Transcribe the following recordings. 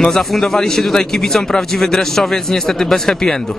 No zafundowaliście tutaj kibicom prawdziwy dreszczowiec, niestety bez happy endu.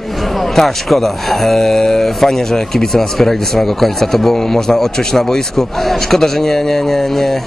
Tak, szkoda. E, fajnie, że kibice nas wspierali do samego końca. To było można odczuć na boisku. Szkoda, że nie, nie, nie, nie,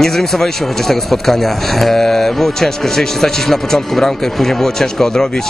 nie zremisowaliśmy chociaż tego spotkania. E, było ciężko. Rzeczywiście straciliśmy na początku bramkę, później było ciężko odrobić.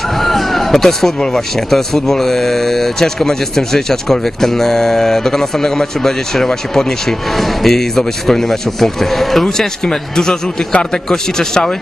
No to jest futbol właśnie. To jest futbol. E, ciężko będzie z tym żyć, aczkolwiek ten, e, do następnego meczu będzie trzeba właśnie podnieść i, i zdobyć w kolejnym meczu punkty. To był ciężki mecz, dużo żółtych kartek, kości czeszczały.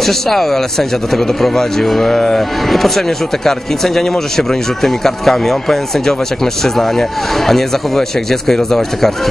Trzeszczały, ale sędzia do tego doprowadził. E, niepotrzebnie żółte kartki. Sędzia nie może się bronić żółtymi kartkami. On powinien sędziować jak mężczyzna, a nie, a nie zachowywać się jak dziecko i rozdawać te kartki.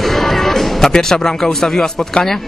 Ta pierwsza bramka ustawiła spotkanie.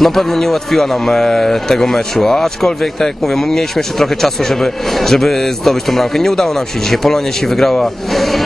Na pewno nie ułatwiła nam e, tego meczu, a aczkolwiek, tak jak mówię, mieliśmy jeszcze trochę czasu, żeby, żeby zdobyć tą bramkę. Nie udało nam się dzisiaj. Polonia się wygrała,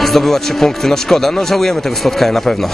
zdobyła trzy punkty. No szkoda, no żałujemy tego spotkania na pewno.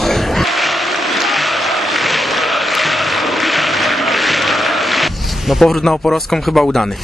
No powrót na Oporowską chyba udany.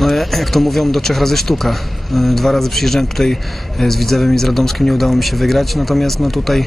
No jak to mówią, do trzech razy sztuka. Y, Dwa razy przyjeżdżałem tutaj y, z Widzewem i z Radomskim, nie udało mi się wygrać, natomiast no tutaj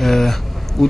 e,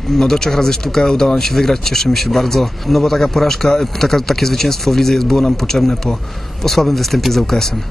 no do trzech razy sztuka udało nam się wygrać, cieszymy się bardzo, no bo taka porażka, e, taka, takie zwycięstwo w lidze jest, było nam potrzebne po, po słabym występie z ŁKS-em.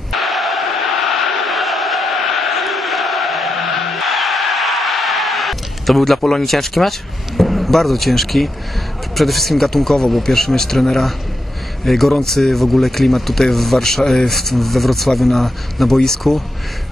To był dla Polonii ciężki mecz? Bardzo ciężki, przede wszystkim gatunkowo, bo pierwszy mecz trenera, e, gorący w ogóle klimat tutaj w Warsza- e, we Wrocławiu na, na boisku.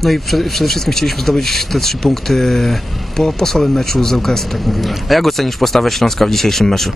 No i przede, przede wszystkim chcieliśmy zdobyć te trzy punkty po, po słabym meczu z ŁKS-em, tak mówiłem. A jak ocenisz postawę Śląska w dzisiejszym meczu?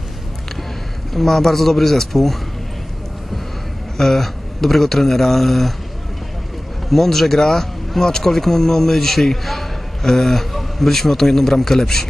Ma bardzo dobry zespół, e, dobrego trenera, e, mądrze gra, no aczkolwiek no, no my dzisiaj byliśmy o tą jedną bramkę lepsi.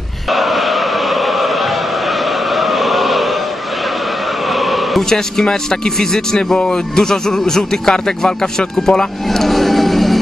Był ciężki mecz, taki fizyczny, bo dużo żół- żółtych kartek, walka w środku pola.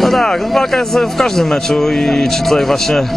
No tak, no walka jest w każdym meczu i czy tutaj właśnie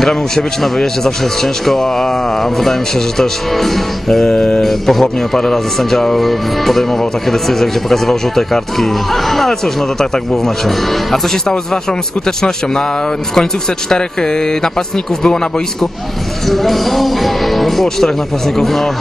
gramy u siebie, czy na wyjeździe, zawsze jest ciężko, a wydaje mi się, że też e, parę razy sędzia podejmował takie decyzje, gdzie pokazywał żółte kartki. No ale cóż, no to tak, tak było w meczu. A co się stało z waszą skutecznością? Na, w końcówce czterech y, napastników było na boisku. No, było czterech napastników, no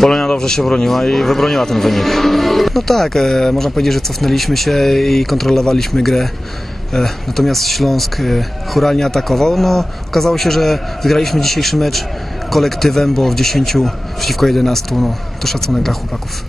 Polonia dobrze się broniła i wybroniła ten wynik. No tak, e, można powiedzieć, że cofnęliśmy się i kontrolowaliśmy grę. E, natomiast Śląsk e, churalnie atakował. No, okazało się, że wygraliśmy dzisiejszy mecz kolektywem, bo w 10 przeciwko 11 no, to szacunek dla chłopaków.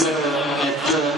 Y,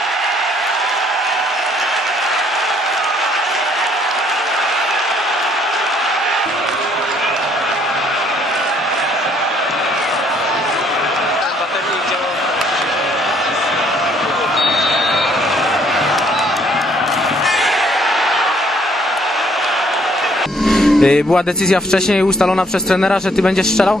Była decyzja wcześniej ustalona przez trenera, że ty będziesz strzelał?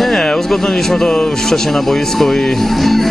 Nie, nie, uzgodniliśmy to już wcześniej na boisku i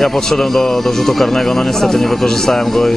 ja podszedłem do, do rzutu karnego, no niestety nie wykorzystałem go i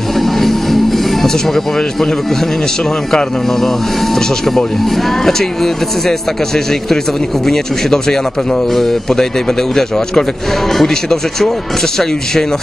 no cóż mogę powiedzieć, po niewyko- nie- niestrzelonym karnym, no, no troszeczkę boli. Znaczy y, decyzja jest taka, że jeżeli któryś z zawodników by nie czuł się dobrze, ja na pewno y, podejdę i będę uderzał. Aczkolwiek Woody się dobrze czuł, przestrzelił dzisiaj, no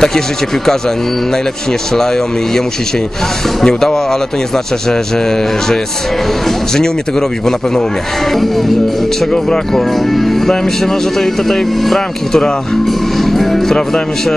takie życie piłkarza. Najlepsi nie strzelają i jemu się dzisiaj nie udało, ale to nie znaczy, że, że, że jest, że nie umie tego robić, bo na pewno umie. Czego brakło? No, wydaje mi się, no, że tej, tej, tej bramki, która, która wydaje mi się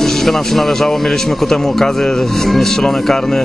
troszeczkę nam się należało, mieliśmy ku temu okazję, niestrzelony karny.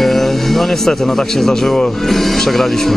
E, No niestety, no tak się zdarzyło, przegraliśmy.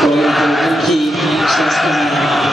Kolejne pojedynki Śląska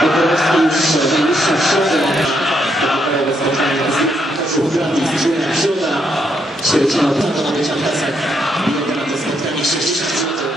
Oborowski już w najbliższą środę. Pokojowe spotkanie z Ugrandi z Krzyżem Krzyża. Ćwierćfinał Prawa Marysia Piasek. Jeden na to spotkanie 60 minut.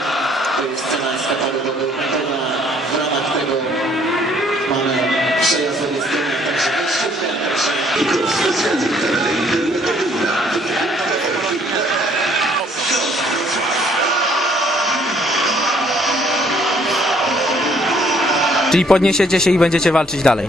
Czyli podniesiecie się i będziecie walczyć dalej.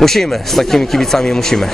Musimy, z takimi kibicami musimy.